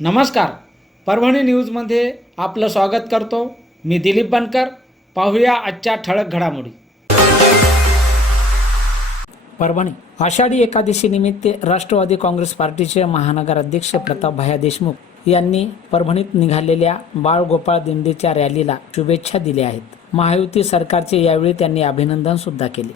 नमस्कार. परभणी न्यूजमध्ये आपलं स्वागत करतो. मी दिलीप बनकर. पाहूया आजच्या ठळक घडामोडी. परभणी आषाढी एकादशी निमित्त राष्ट्रवादी काँग्रेस पार्टीचे महानगर अध्यक्ष प्रतापभाया देशमुख यांनी परभणीत निघालेल्या बाळगोपाळ दिंडीच्या रॅलीला शुभेच्छा दिल्या आहेत. महायुती सरकारचे यावेळी त्यांनी अभिनंदन सुद्धा केले.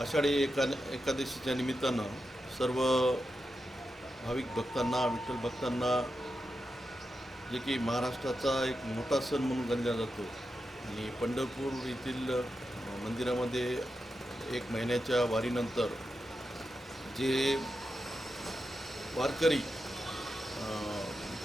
आषाढी एका एकादशीच्या निमित्तानं सर्व भाविक भक्तांना विठ्ठल भक्तांना जे की महाराष्ट्राचा एक मोठा सण म्हणून गणला जातो. आणि पंढरपूर येथील मंदिरामध्ये एक महिन्याच्या वारीनंतर जे वारकरी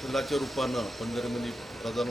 फुलाच्या रूपानं पंढरीमध्ये प्रधान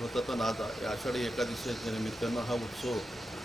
होतात आणि आज या आषाढी एकादशीच्या निमित्तानं हा उत्सव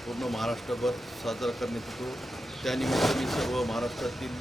पूर्ण महाराष्ट्रभर साजरा करण्यात येतो. त्यानिमित्ताने सर्व महाराष्ट्रातील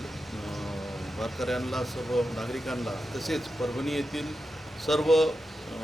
वारकऱ्यांना सर्व नागरिकांना तसेच परभणी येथील सर्व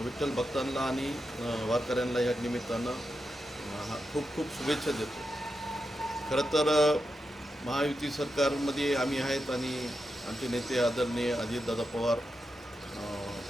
विठ्ठल भक्तांना आणि वारकऱ्यांना या निमित्तानं हा- खूप खूप शुभेच्छा देतो. खरं तर महायुती सरकारमध्ये आम्ही आहेत आणि आमचे नेते आदरणीय अजितदादा पवार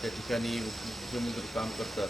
त्या ठिकाणी मुख्यमंत्री काम करतात.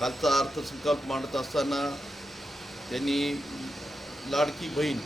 कालचा अर्थसंकल्प मांडत असताना त्यांनी लाडकी बहीण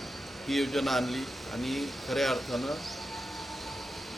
ही योजना आणली आणि खऱ्या अर्थानं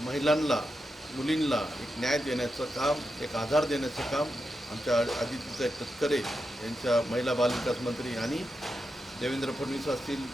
महिलांना मुलींना एक न्याय देण्याचं काम एक आधार देण्याचं काम आमच्या आदित्यताई तटकरे यांच्या महिला बालविकास मंत्री आणि देवेंद्र फडणवीस असतील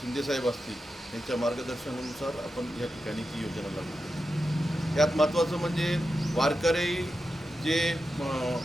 शिंदेसाहेब असतील यांच्या मार्गदर्शनानुसार आपण या ठिकाणी ती योजना लागू यात महत्त्वाचं म्हणजे वारकरी जे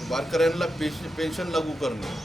वारकऱ्यांना पेश पेन्शन लागू करणे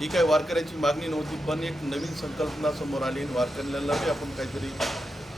ही काय वारकऱ्याची मागणी नव्हती पण एक नवीन संकल्पना समोर आली आणि वारकऱ्यांना आपण काहीतरी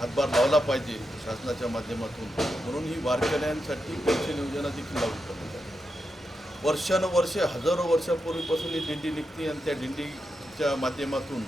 हातभार लावला पाहिजे शासनाच्या माध्यमातून. म्हणून ही वारकऱ्यांसाठी पेन्शन योजना देखील लागू करण्यात आली. वर्षानुवर्षे हजारो वर्षापूर्वीपासून ही दिंडी निघते आणि त्या दिंडीच्या माध्यमातून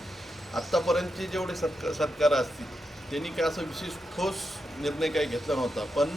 आत्तापर्यंतचे जेवढे सत्कार सत्कार असतील त्यांनी काय असं विशेष ठोस निर्णय काही घेतला नव्हता. पण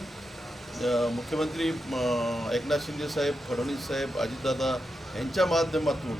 मुख्यमंत्री एकनाथ शिंदे साहेब फडणवीस साहेब अजितदादा यांच्या माध्यमातून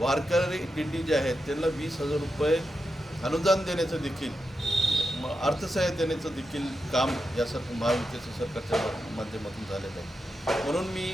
वारकरी दिंडी जे आहेत त्यांना वीस हजार रुपये अनुदान देण्याचं देखील म, अर्थसहाय्य देण्याचं देखील काम या सर महायुतीच्या सरकारच्या माध्यमातून झालेलं आहे. म्हणून मी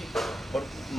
पर-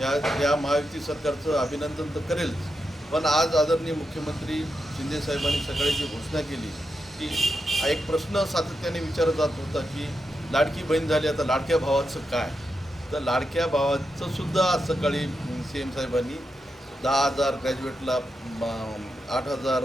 या या महायुती सरकारचं अभिनंदन तर करेलच. पण आज आदरणीय मुख्यमंत्री शिंदे साहेबांनी सकाळी जी घोषणा केली की हा एक प्रश्न सातत्याने विचारला जात होता की लाडकी बहीण झाली आता लाडक्या भावाचं काय? तर लाडक्या भावाचं सुद्धा आज सकाळी सी एम साहेबांनी दहा हजार ग्रॅज्युएटला आठ हजार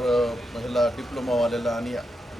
ह्याला डिप्लोमावाल्याला आणि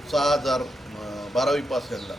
सहा हजार बारावी पास यांना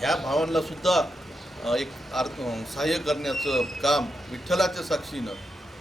ह्या भावांना सुद्धा एक अर्थ सहाय्य करण्याचं काम विठ्ठलाच्या साक्षीनं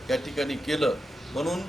या ठिकाणी केलं. म्हणून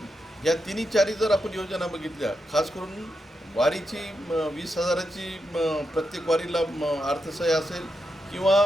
या तिन्ही चारी जर आपण योजना बघितल्या खास करून वारीची वीस हजाराची प्रत्येक वारीला अर्थसहाय्य असेल किंवा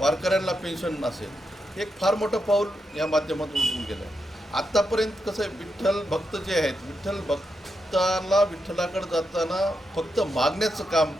वारकऱ्यांना पेन्शन असेल एक फार मोठं पाऊल या माध्यमातून उठून गेलं आहे आत्तापर्यंत कसं आहे विठ्ठल भक्त जे आहेत विठ्ठल भक्त भक्ताला विठ्ठलाकडे जाताना फक्त मागण्याचं काम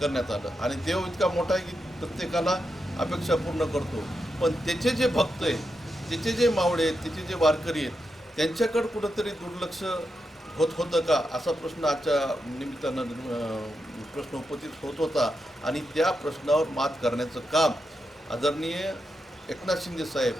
करण्यात आलं. आणि देव इतका मोठा आहे की प्रत्येकाला अपेक्षा पूर्ण करतो. पण त्याचे जे भक्त आहेत त्याचे जे मावळे आहेत त्याचे जे वारकरी आहेत त्यांच्याकडं कुठंतरी दुर्लक्ष होत होतं का? असा प्रश्न आजच्या निमित्तानं प्रश्न उपस्थित होत होता. आणि त्या प्रश्नावर मात करण्याचं काम आदरणीय एकनाथ शिंदे साहेब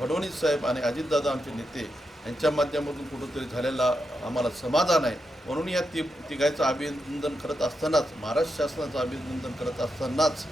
फडणवीस साहेब आणि अजितदादा आमचे नेते यांच्या माध्यमातून कुठंतरी झालेला आम्हाला समाधान आहे. म्हणून या ति तिघायचं अभिनंदन करत असतानाच महाराष्ट्र शासनाचं अभिनंदन करत असतानाच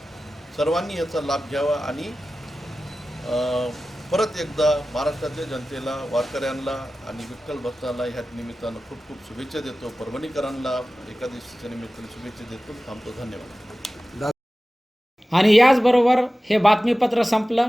सर्वांनी याचा लाभ घ्यावा आणि परत एकदा महाराष्ट्रातल्या जनतेला वारकऱ्यांना आणि विठ्ठल भक्तांना ह्या निमित्तानं खूप खूप शुभेच्छा देतो. परभणीकरांना एकादशीच्या निमित्ताने शुभेच्छा देतो. थांबतो. धन्यवाद. आणि याचबरोबर हे बातमीपत्र संपलं.